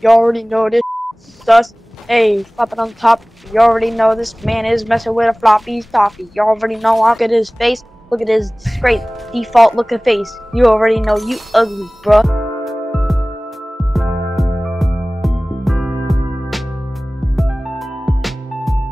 You already know this sus. Hey, flop it on top. You already know this man is messing with a floppy toffee. You already know. Look at his face. Look at his straight default looking face. You already know you ugly, bruh.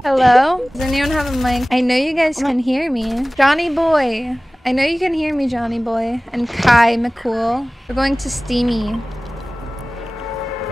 Hello? Does anyone have a mic? I know you guys can hear me. Johnny Boy. I know you can hear me, Johnny Boy. And Kai McCool. We're going to Steamy.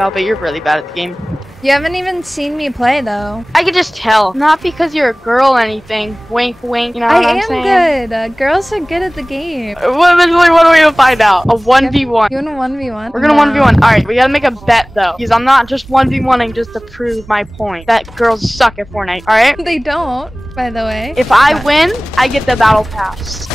But you're really bad at the game. You haven't even seen me play, though. I could just tell. Not because you're a girl or anything. Wink, wink. You know I what I'm saying? I am good. Uh, girls are good at the game. What, eventually, what are we gonna find out? A 1v1. You want a 1v1? We're gonna No. 1v1. Alright, we gotta make a bet though. Because I'm not just 1v1ing just to prove my point. That girls suck at Fortnite, alright? They don't, by the way. If I win, I get the battle pass.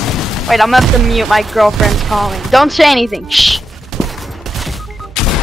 Wait, I'm gonna have to mute my girlfriend's calling. Don't say anything. Shh.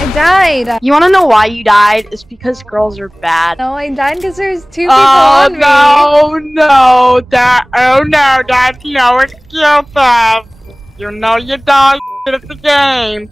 I died. You wanna know why you died? It's because girls are bad. No, I died because there's two people Oh on me. no, no, that, oh no, that's no excuse. You know you dog at the game.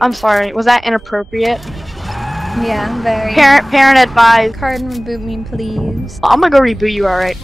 I'm sorry, was that inappropriate? Yeah, very. Parent, parent advised. Card and reboot me, please. I'm gonna go reboot you, alright?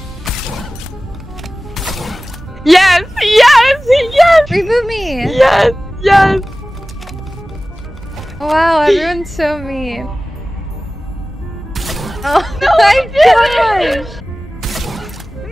Yes, yes, yes, Reboot me! yes, yes. Wow, everyone's so mean. Oh No, my I gosh!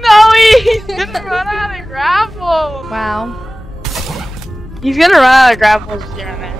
No, he didn't run out of grapples. Wow. He's gonna run out of grapples here and there.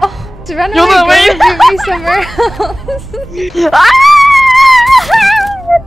Oh, to run the go way- reboot me somewhere else. Ah!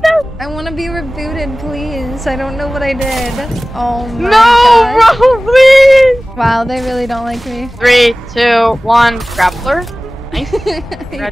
No, I want to be rebooted, please. I don't know what I did. Oh my no, gosh. bro, please. Wow, they really don't like me. Three, two, one, grappler. Nice.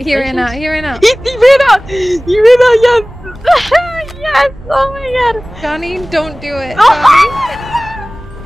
he ran out, he ran out. He, he ran out. He ran out. Yes. yes. Oh my god. Johnny, don't do it. Johnny.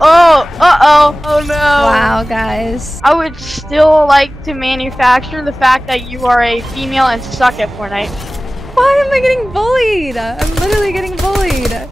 Oh, uh oh, oh no. Wow, guys. I would still like to manufacture the fact that you are a female and suck at Fortnite. Why am I getting bullied? I'm literally getting bullied.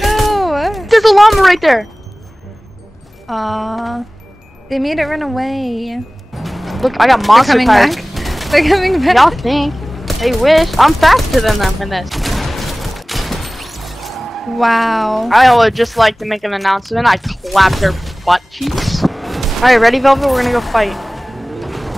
No. There's a llama right there. Aw. They made it run away. Look, I got monster They're coming tires. back. They're coming back. Y'all think? They wish. I'm faster than them in this. Wow. I would just like to make an announcement. I clap their butt cheeks. Alright, ready, Velvet? We're gonna go fight.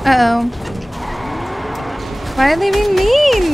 Uh oh. Why are they being mean?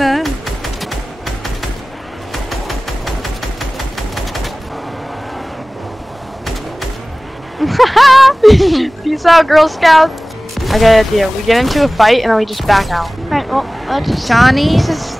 Peace out, Girl Scouts. I got an idea. We get into a fight and then we just back out. Alright, well, let's just. Johnny? This is.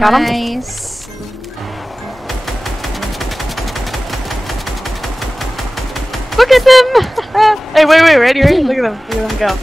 Got him? nice. Look at them! Hey, wait, wait, ready, ready? Look at them. Look at them go.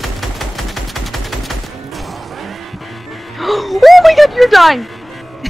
oh my god, you're dying!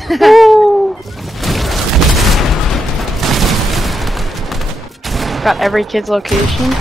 Got every kid's location.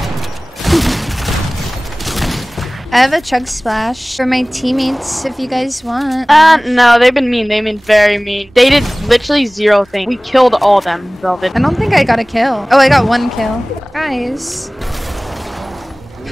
I have a chug splash for my teammates if you guys want. Uh, no, they've been mean. They've been very mean. They did literally zero things. We killed all them, Velvet. I don't think I got a kill. Oh, I got one kill. Guys.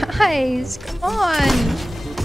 Guys, come on.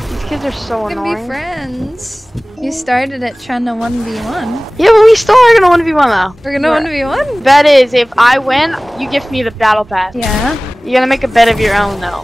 These kids are so annoying. We can annoying. be friends. You started at trying to 1v1. Yeah, but we still are gonna 1v1 though. We're gonna Yeah. 1v1? Bet is, if I win, you gift me the battle pass. Yeah. You gotta make a bet of your own though.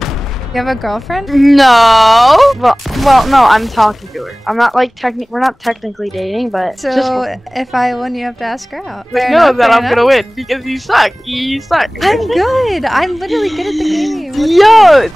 You have a girlfriend? No. Well, well, no. I'm talking to her. I'm not like technically. We're not technically dating, but So just if I win, you have to ask her out. but Fair know enough, that I'm enough. gonna win because you suck. You suck. I'm good. I'm literally good at the game. What- Yo,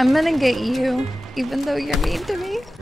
I'm gonna get you, even though you're mean to me.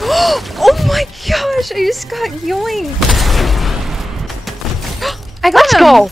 oh my gosh! I just got yoinked. I got let's him. go.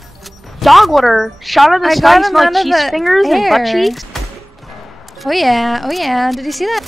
Dog water. Shot of the I sky. got him Smell out like of cheese the fingers and butt cheeks. Oh yeah, oh yeah. Did you see that?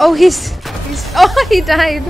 Oh, he's, he's, oh, he died.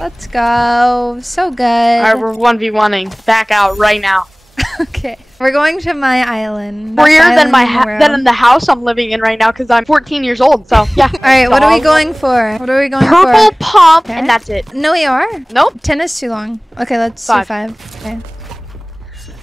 Let's go. So good. All right, we're one v oneing. Back out right now. okay. We're going to my island. Freer Best than my island in ha- than in the house I'm living in right now because I'm 14 years old. So yeah. All right, what are we going for? What are we going Purple for? pump, Okay. and that's it. No, we are. Nope. Ten is too long. Okay, let's Five. do five. Okay.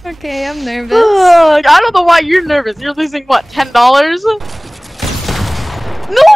Okay, I'm nervous. Ugh, I don't know why you're nervous. You're losing what, ten dollars? No,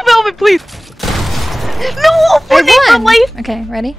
Velvet, please. No, for I for won. life. Okay, ready?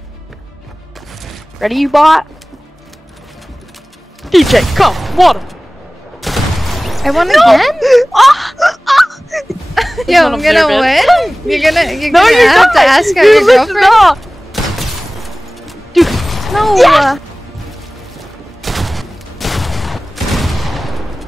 Ready, you bot? DJ, come, water. I won No. again. Ah, ah. Yo, I'm gonna win. You're gonna you're No, gonna you're have not. to ask out You your girlfriend. up. Dude, No. Yes!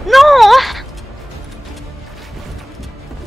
no.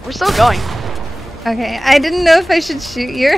We're still going. Okay, I didn't know if I should shoot you.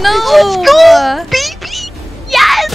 no. Let's go, baby! Yes!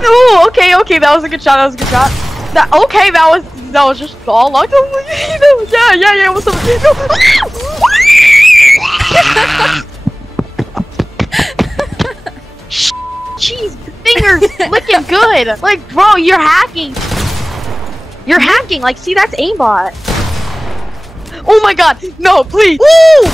No, okay, okay, that was a good shot, that was a good shot. That okay, that was that was just all luck. yeah, yeah, yeah, what's up? Jeez, fingers looking good. Like, bro, you're hacking. You're hacking. Like, see, that's aimbot. Oh my god, no, please. Woo!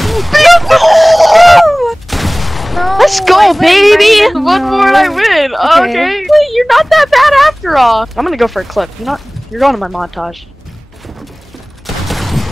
No, Let's go, baby! right- One more and I No. win. Okay. Okay. Wait, you're not that bad after all. I'm gonna go for a clip. You're not. You're going to my montage.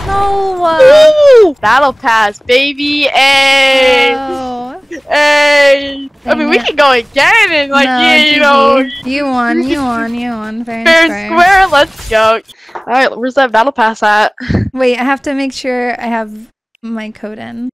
No. uh, Woo! Battle pass, baby. Hey. no. Hey. I mean, we it. can go again and like, No, yeah, you know, You won. You won. You won. Fair and fair square. square. Let's go. All right, where's that battle pass at? Wait, I have to make sure I have my code in.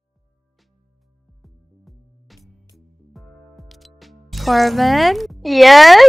Corbin, Yes,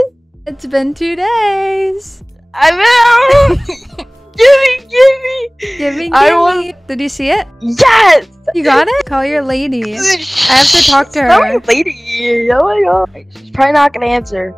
it's been two days. I know. give me, give me. Give me, I give was- me. Did you see it? Yes. You got it? Call your lady. I have to talk to her. lady. Oh my god. She's probably not gonna answer.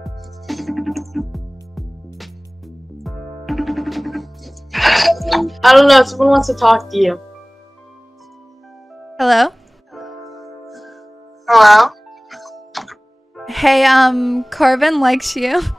I don't know. Someone wants to talk to you. Hello? Hello? Hey, um, Corbin likes you.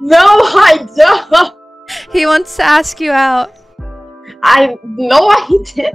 No, I don't. He wants to ask you out. I no, I didn't.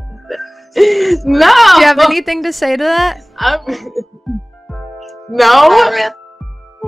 No. Do you have anything to say to that? I'm... No.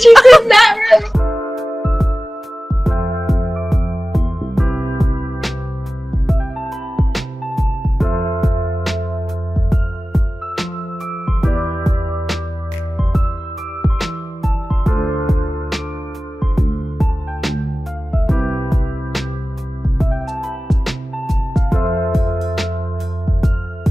She said that.